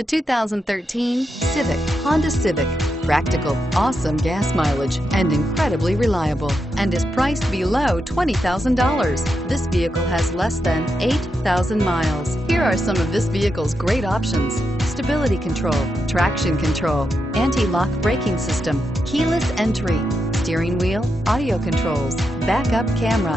The 2013 Civic, Honda Civic. Practical, awesome gas mileage, and incredibly reliable, and is priced below $20,000. This vehicle has less than 8,000 miles. Here are some of this vehicle's great options. Stability control, traction control, anti-lock braking system, keyless entry, steering wheel, audio controls, backup camera,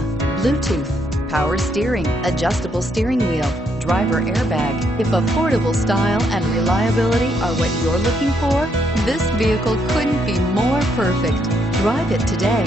Bluetooth, power steering, adjustable steering wheel, driver airbag. If affordable style and reliability are what you're looking for, this vehicle couldn't be more perfect. Drive it today.